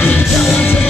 Don't